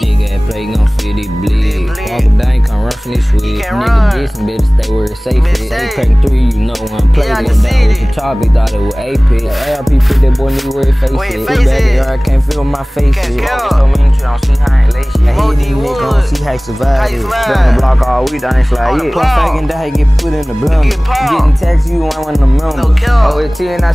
Big ass play gon' feel it bleed. Walk down, you can't run from this switch. Nigga dissing, better stay where it's safe. At. They packing three, you know I'm playing. Yeah, I Yeah, down with the chop, he thought it was AP. ARP put that boy nigga where his face Where his at. face He back I can't feel my face. Can't at. feel. So many you don't see how I ain't lace shit. I Mo hit these niggas, Wood. don't see how he survive How he it. Been on the block all week, I ain't slide On the yet. block. Plus faking that, he get put in the blunt. Get popped. Getting taxed, you ain't one of them members. No cap. Oh, it's 10, I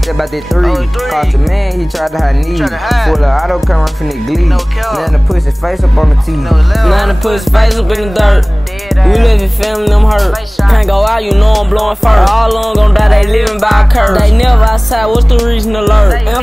step out that three. Oh, three. Caught the man, he tried to hide knee. Tried to. Full of auto come run from the glee. No cap. Then to push his face up on the T. No left. Now to put his face up in the dirt. We live in family, them hurt. Can't go out, you know I'm blowing first. All on gon' die, they living by a curse. They never outside, what's the reason to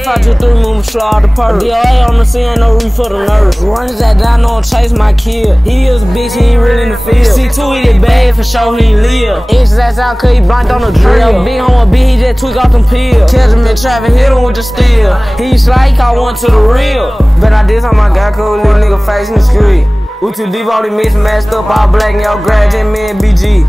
lurk? M523 move slow out the purse. DOA on the scene, ain't no reach for the nerves. Runners that down, don't chase my kid. He is a bitch, he ain't really in the field. C2 he did bad for sure he live. X that's out cause he blind on the drill. Big homie B, he just tweak off them pills. Catch him in traffic, hit him with the steel. He he caught one to the real. But I did something I got cool, little nigga face in the street. We too deep all the mix, matched up all black and y'all grad, me and BG.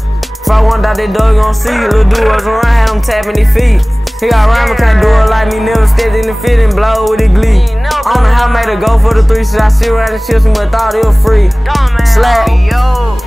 If I want out that door, you gon' see little dude was around, him tapping his feet. He got rhyme, can't do it like me, never stepped in the fit and blow with the glee. I don't know how I made it go for the three shit. I sit around and chill, but thought it was free. Slap. Yo.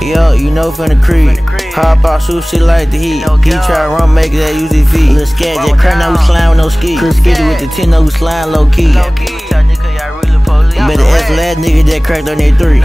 Yo, you know from the creek. creek. Hop out, shoot shit like the heat. No he try to run, make that use his feet. Little scat, Run just crack, now we down. slime with no ski. Chris Skitty with the 10, no we slime low key. Low key. Tell nigga y'all really police. Better ask last nigga that cracked on that three.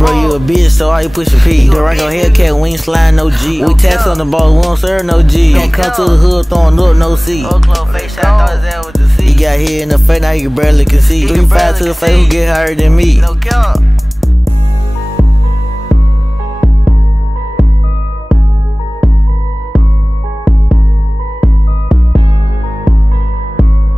Bro, you a bitch, so all you pushing P. Durango Hellcat, we ain't slime no G. We tax on the ball, we don't serve no G. Can't come to the hood, throwing up no C. Old close face shot, thought his ass was the He got hit in the face, now you barely can see. Three five to the face, who get higher than me. No cap.